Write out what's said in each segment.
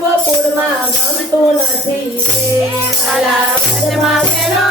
બપોરમાં ગમતો નથી રે. આલા બજમાં પેલો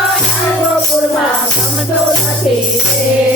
ગમતો નથી રે.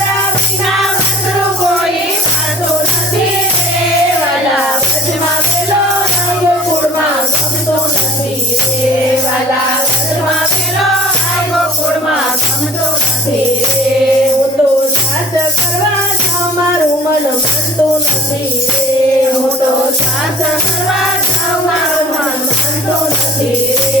ધ્યાન માનતો નથી રે. હું તો શ્વાસ કરવા જાઉં, મારો મન માનતો નથી રે.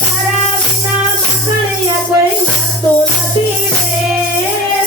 તારા વિના માખણિયા કોઈ માગતો નથી રે.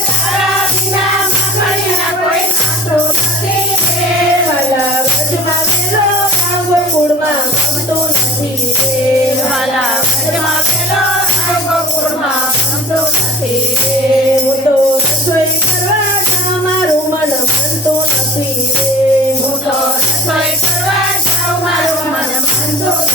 તારા વિના માખણિયા કોઈ માગતો નથી રે. વાલા વજમાં મેલો કાવ્ય કુળમાં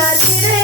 la